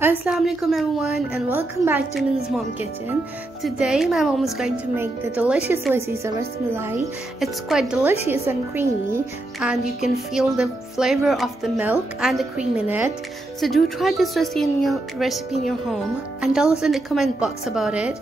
Assalamualaikum everyone and welcome back to Aiman's Mom Kitchen. Today my mom is going to make the delicious Laziza Rasmalai. It's quite delicious and creamy and you can feel the flavor of the milk and the cream in it. So do try this recipe in your, recipe in your home and tell us in the comment box about it.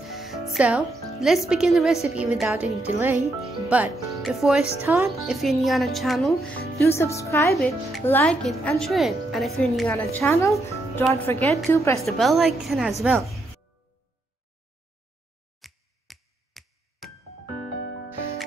So let's begin the recipe without any delay. But before I start, if you're new on our channel, do subscribe it, like it and share it. And if you're new on our channel, don't forget to press the bell icon as well.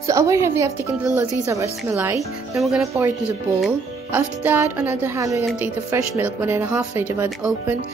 So over here we have taken the laziza rasmalai. Then we're gonna pour it into a bowl. After that, on the other hand, we're gonna take the fresh milk, one and a half liter, but open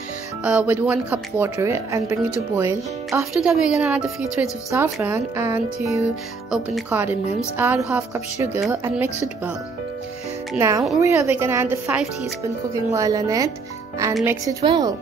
uh, with one cup water and bring it to boil. After that, we're gonna add a few threads of saffron and two open cardamoms. Add half cup sugar and mix it well. Now we're gonna add the 5 teaspoon cooking oil on it and mix it well.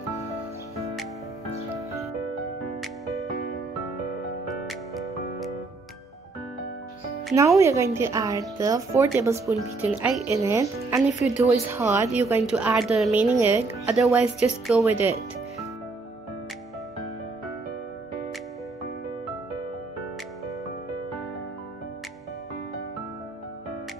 Now we are going to add the 4 tablespoon beaten egg in it and if your dough is hard you're going to add the remaining egg otherwise just go with it.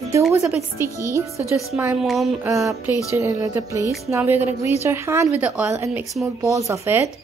The dough was a bit sticky, so just my mom uh, placed it in another place. Now we're gonna grease our hand with the oil and make small balls of it.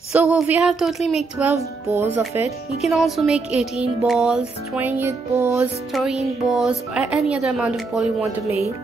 So we have totally made 12 balls of it. You can also make 18 balls, 28 balls, 13 balls, or any other amount of ball you want to make.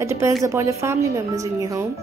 It depends upon your family members in your home.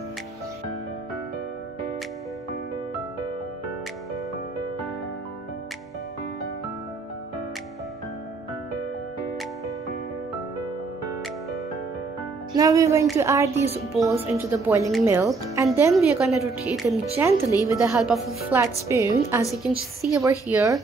Now we're going to add these balls into the boiling milk and then we are going to rotate them gently with the help of a flat spoon. As you can see over here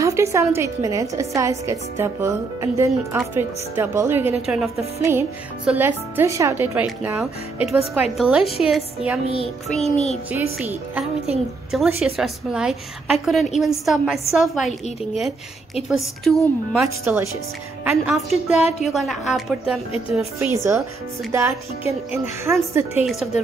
After 7 to 8 minutes, a size gets double and then after it's double, you're gonna turn off the flame. So let's dish out it right now. It was quite delicious, yummy, creamy, juicy, everything delicious rasmalai. I couldn't even stop myself while eating it. It was too much delicious. And after that, you're gonna put them into the freezer so that you can enhance the taste of the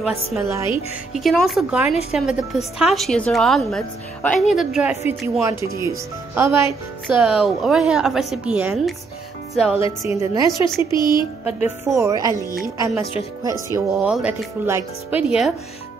rasmalai. You can also garnish them with the pistachios or almonds or any other dry fruit you want to use alright so over here our recipe ends so let's see in the next recipe. But before i leave i must request you all that if you like this video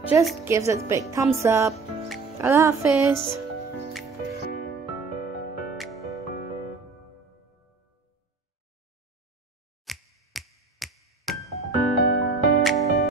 just give it a big thumbs up. Allah hafiz